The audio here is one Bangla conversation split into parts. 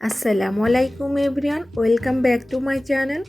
আসসালামু আলাইকুম everyone welcome back to my channel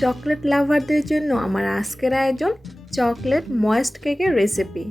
chocolate লাভারদের জন্য আমার আজকের আয়োজন চকলেট ময়েস্ট কেকের রেসিপি।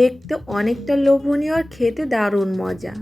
দেখতে অনেকটা লোভনীয় আর খেতে দারুণ মজা।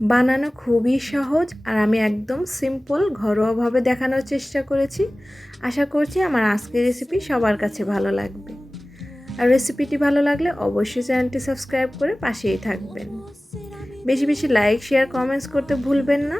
বানানো খুবই সহজ আর আমি একদম সিম্পল, ঘরোয়াভাবে দেখানোর চেষ্টা করেছি। আশা করছি আমার আজকের রেসিপি সবার কাছে ভালো লাগবে। আর রেসিপিটি ভালো লাগলে অবশ্যই চ্যানেলটি সাবস্ক্রাইব করে পাশেই থাকবেন। বেশি বেশি লাইক শেয়ার কমেন্টস করতে ভুলবেন না।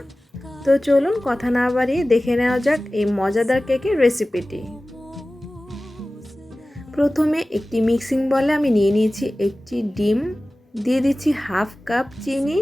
তো চলুন কথা না বাড়িয়ে দেখে নেওয়া যাক এই মজাদার কেকের রেসিপিটি প্রথমে একটি মিক্সিং বলে আমি নিয়ে নিয়েছি একটি ডিম, দিয়ে দিচ্ছি হাফ কাপ চিনি,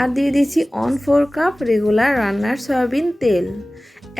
আর দিয়ে দিচ্ছি অন ফোর কাপ রেগুলার রান্নার সয়াবিন তেল।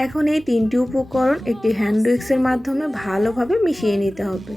এখন এই তিনটি উপকরণ একটি হ্যান্ড উইক্সের মাধ্যমে ভালোভাবে মিশিয়ে নিতে হবে।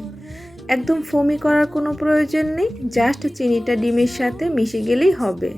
একদম ফোমি করার কোনো প্রয়োজন নেই জাস্ট চিনিটা ডিমের সাথে মিশে গেলেই হবে।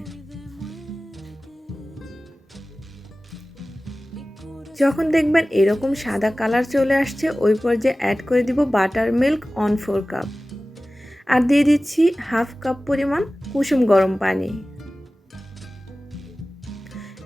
যখন দেখবেন এরকম সাদা কালার চলে আসছে, ওই পর্যায়ে অ্যাড করে দিব butter milk one fourth cup আর দিয়ে দিচ্ছি হাফ কাপ পরিমাণ কুসুম গরম পানি।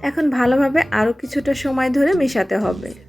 এখন ভালোভাবে আরও কিছুটা সময় ধরে মেশাতে হবে।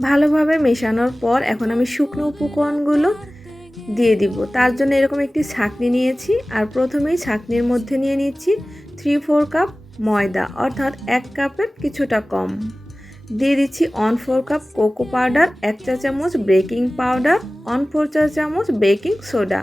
ভালোভাবে মেশানোর পর এখন আমি শুকনো উপকরণগুলো দিয়ে দিব। তার জন্য এরকম একটি ছাঁকনি নিয়েছি আর প্রথমেই ছাঁকনির মধ্যে নিয়ে নিচ্ছি থ্রি ফোর কাপ ময়দা, অর্থাৎ এক কাপের কিছুটা কম। দিয়ে দিচ্ছি one fourth cup cocoa powder এক চা চামচ বেকিং পাউডার অন ফোর চা চামচ বেকিং সোডা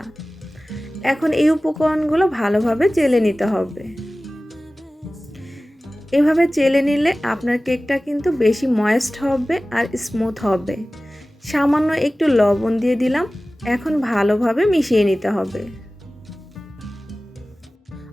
এখন এই উপকরণগুলো ভালোভাবে চেলে নিতে হবে। এভাবে চেলে নিলে আপনার কেকটা কিন্তু বেশি ময়েস্ট হবে আর স্মুথ হবে। সামান্য একটু লবণ দিয়ে দিলাম, এখন ভালোভাবে মিশিয়ে নিতে হবে।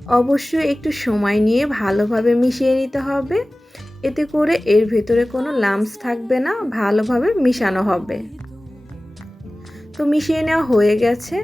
অবশ্যই একটু সময় নিয়ে ভালোভাবে মিশিয়ে নিতে হবে। এতে করে এর ভেতরে কোনো লামস থাকবে না, ভালোভাবে মিশানো হবে। তো মিশিয়ে নেওয়া হয়ে গেছে।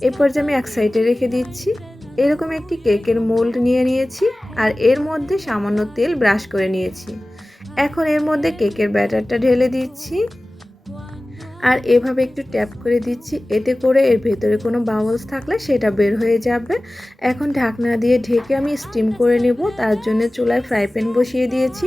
এরপর যে আমি এক সাইডে রেখে দিচ্ছি। এরকম একটি কেকের মোল্ড নিয়ে নিয়েছি আর এর মধ্যে সামান্য তেল ব্রাশ করে নিয়েছি। এখন এর মধ্যে কেকের ব্যাটারটা ঢেলে দিচ্ছি। আর এভাবে একটু ট্যাপ করে দিচ্ছি, এতে করে এর ভেতরে কোনো বাউলস থাকলে সেটা বের হয়ে যাবে। এখন ঢাকনা দিয়ে ঢেকে আমি স্টিম করে নেব, তার জন্য চুলায় ফ্রাই প্যান বসিয়ে দিয়েছি।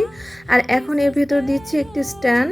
আর এখন এর ভেতর দিচ্ছি একটি স্ট্যান্ড,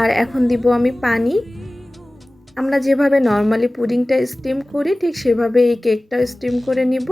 আর এখন দিব আমি পানি। আমরা যেভাবে নর্মালি পুডিংটা স্টিম করি, ঠিক সেভাবে এই কেকটা স্টিম করে নিব।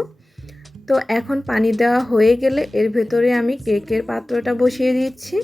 তো এখন পানি দেওয়া হয়ে গেলে এর ভেতরে আমি কেকের পাত্রটা বসিয়ে দিচ্ছি।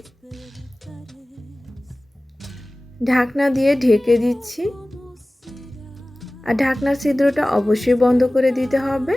ঢাকনা দিয়ে ঢেকে দিচ্ছি। আর ঢাকনার ছিদ্রটা অবশ্যই বন্ধ করে দিতে হবে।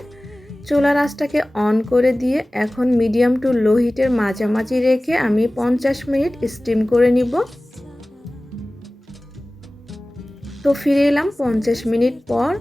চুলা রাসটাকে অন করে দিয়ে এখন মিডিয়াম টু লো হিটের মাঝামাঝি রেখে আমি পঞ্চাশ মিনিট স্টিম করে নিব। তো ফিরে এলাম পঞ্চাশ মিনিট পর।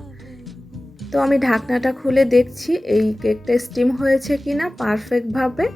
তো আমি ঢাকনাটা খুলে দেখছি এই কেকটা স্টিম হয়েছে কি না পারফেক্টভাবে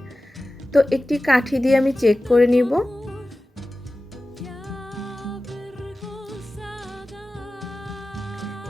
তো একটি কাঠি দিয়ে আমি চেক করে নিব।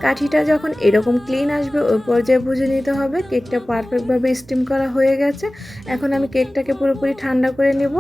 কাঠিটা যখন এরকম ক্লিন আসবে, ওই পর্যায়ে বুঝে নিতে হবে কেকটা পারফেক্টভাবে স্টিম করা হয়ে গেছে। এখন আমি কেকটাকে পুরোপুরি ঠান্ডা করে নেব।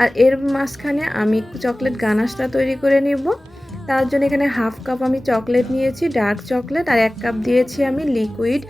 আর এর মাঝখানে আমি চকলেট গানাশটা তৈরি করে নেব। তার জন্য এখানে হাফ কাপ আমি চকলেট নিয়েছি, ডার্ক চকলেট, আর এক কাপ দিয়েছি আমি লিকুইড,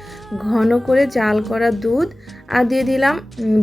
ঘন করে জাল করা দুধ, আর দিয়ে দিলাম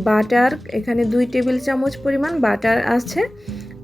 বাটার, এখানে দুই টেবিল চামচ পরিমাণ বাটার আছে।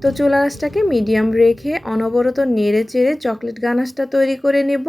তো চুলা আঁচটাকে মিডিয়াম রেখে অনবরত নেড়ে চেড়ে চকলেট গানাশটা তৈরি করে নেব।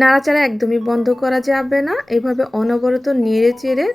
নাড়াচাড়া একদমই বন্ধ করা যাবে না, এভাবে অনবরত নেড়ে চেড়ে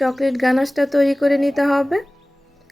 চকলেট গানাশটা তৈরি করে নিতে হবে।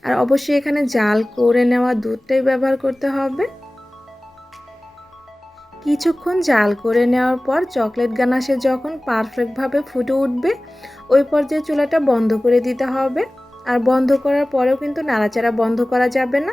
আর অবশ্যই এখানে জাল করে নেওয়া দুধটাই ব্যবহার করতে হবে। কিছুক্ষণ জাল করে নেওয়ার পর চকলেট গানাশে যখন পারফেক্টভাবে ফুটে উঠবে, ওই পর্যায়ে চুলাটা বন্ধ করে দিতে হবে। আর বন্ধ করার পরেও কিন্তু নাড়াচাড়া বন্ধ করা যাবে না।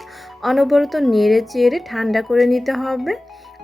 অনবরত নেড়ে চেড়ে ঠান্ডা করে নিতে হবে।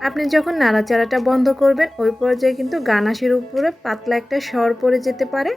আপনি যখন নাড়াচাড়াটা বন্ধ করবেন, ওই পর্যায়ে কিন্তু গানাশের উপরে পাতলা একটা সর পড়ে যেতে পারে।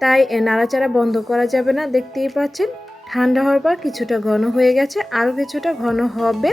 তাই নাড়াচাড়া বন্ধ করা যাবে না। দেখতেই পাচ্ছেন ঠান্ডা হওয়ার পর কিছুটা ঘন হয়ে গেছে, আরও কিছুটা ঘন হবে।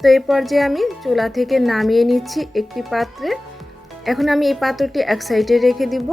তো এই পর্যায়ে আমি চুলা থেকে নামিয়ে নিচ্ছি একটি পাত্রে। এখন আমি এই পাত্রটি এক সাইডে রেখে দিব।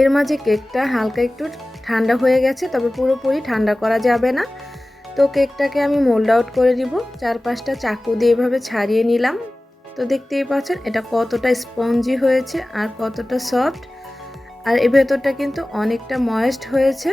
এর মাঝে কেকটা হালকা একটু ঠান্ডা হয়ে গেছে, তবে পুরোপুরি ঠান্ডা করা যাবে না। তো কেকটাকে আমি মোল্ড আউট করে দিব। চার পাঁচটা চাকু দিয়ে এভাবে ছাড়িয়ে নিলাম। তো দেখতেই পাচ্ছেন, এটা কতটা স্পঞ্জি হয়েছে আর কতটা সফট। আর এর ভেতরটা কিন্তু অনেকটা ময়েস্ট হয়েছে।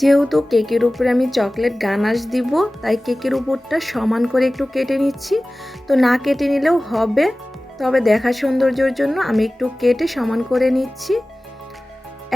যেহেতু কেকের উপরে আমি চকলেট গানাশ দিব, তাই কেকের উপরটা সমান করে একটু কেটে নিচ্ছি। তো না কেটে নিলেও হবে, তবে দেখা সৌন্দর্যের জন্য আমি একটু কেটে সমান করে নিচ্ছি।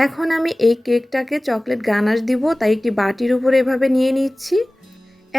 এখন আমি এই কেকটাকে চকলেট গানাশ দিব, তাই একটি বাটির উপরে এভাবে নিয়ে নিচ্ছি।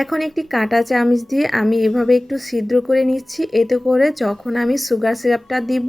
এখন একটি কাঁটা চামচ দিয়ে আমি এভাবে একটু ছিদ্র করে নিচ্ছি। এতে করে যখন আমি সুগার সিরাপটা দিব,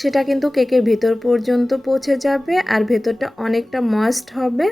সেটা কিন্তু কেকের ভেতর পর্যন্ত পৌঁছে যাবে আর ভেতরটা অনেকটা ময়েস্ট হবে।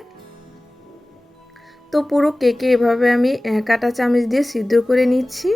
তো পুরো কেকে এভাবে আমি কাঁটা চামচ দিয়ে ছিদ্র করে নিচ্ছি।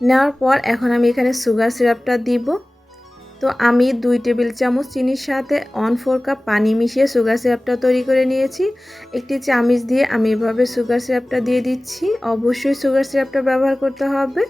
নেওয়ার পর এখন আমি এখানে সুগার সিরাপটা দিব। তো আমি দুই টেবিল চামচ চিনির সাথে অন ফোর কাপ পানি মিশিয়ে সুগার সিরাপটা তৈরি করে নিয়েছি। একটি চামচ দিয়ে আমি এভাবে সুগার সিরাপটা দিয়ে দিচ্ছি। অবশ্যই সুগার সিরাপটা ব্যবহার করতে হবে।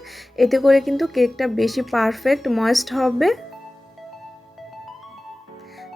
এতে করে কিন্তু কেকটা বেশি পারফেক্ট, ময়েস্ট হবে।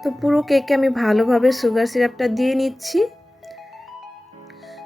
তো পুরো কেকে আমি ভালোভাবে সুগার সিরাপটা দিয়ে নিচ্ছি।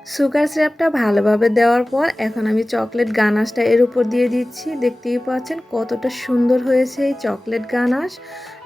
সুগার স্র্যাপটা ভালোভাবে দেওয়ার পর এখন আমি চকলেট গানাশটা এর উপর দিয়ে দিচ্ছি। দেখতেই পাচ্ছেন কতটা সুন্দর হয়েছে এই চকলেট গানাশ।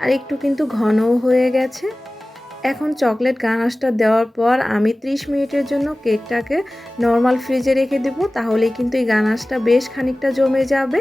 আর একটু কিন্তু ঘনও হয়ে গেছে। এখন চকলেট গানাশটা দেওয়ার পর আমি 30 মিনিটের জন্য কেকটাকে নর্মাল ফ্রিজে রেখে দেবো। তাহলেই কিন্তু এই গানাশটা বেশ খানিকটা জমে যাবে।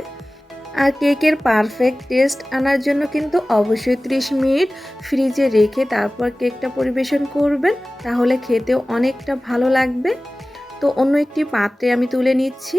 আর কেকের পারফেক্ট টেস্ট আনার জন্য কিন্তু অবশ্যই 30 মিনিট ফ্রিজে রেখে তারপর কেকটা পরিবেশন করবেন। তাহলে খেতেও অনেকটা ভালো লাগবে। তো অন্য একটি পাত্রে আমি তুলে নিচ্ছি।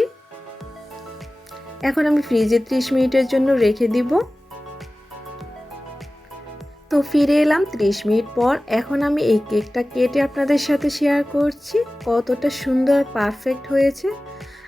এখন আমি ফ্রিজে 30 মিনিটের জন্য রেখে দিব। তো ফিরে এলাম 30 মিনিট পর। এখন আমি এই কেকটা কেটে আপনাদের সাথে শেয়ার করছি, কতটা সুন্দর পারফেক্ট হয়েছে।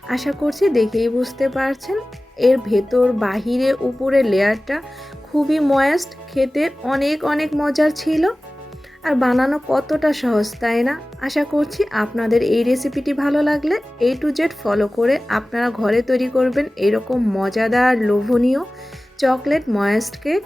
আশা করছি দেখেই বুঝতে পারছেন। এর ভেতর বাহিরে উপরে লেয়ারটা খুবই ময়েস্ট, খেতে অনেক অনেক মজার ছিল। আর বানানো কতটা সহজ, তাই না? আশা করছি আপনাদের এই রেসিপিটি ভালো লাগলে এ টু জেড ফলো করে আপনারা ঘরে তৈরি করবেন এরকম মজাদার, লোভনীয় চকলেট ময়েস্ট কেক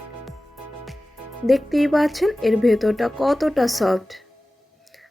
দেখতেই পাচ্ছেন এর ভেতরটা কতটা সফট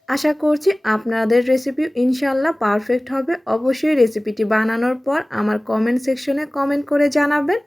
আশা করছি আপনাদের রেসিপি ইনশাল্লাহ পারফেক্ট হবে। অবশ্যই রেসিপিটি বানানোর পর আমার কমেন্ট সেকশনে কমেন্ট করে জানাবেন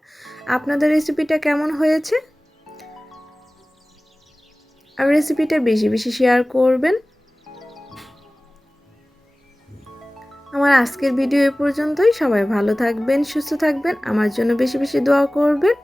আপনাদের রেসিপিটা কেমন হয়েছে। আর রেসিপিটা বেশি বেশি শেয়ার করবেন। আমার আজকের ভিডিও এ পর্যন্তই। সবাই ভালো থাকবেন, সুস্থ থাকবেন, আমার জন্য বেশি বেশি দোয়া করবেন।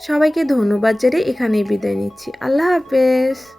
সবাইকে ধন্যবাদ জানিয়ে এখানেই বিদায় নিচ্ছি। আল্লাহ হাফেজ।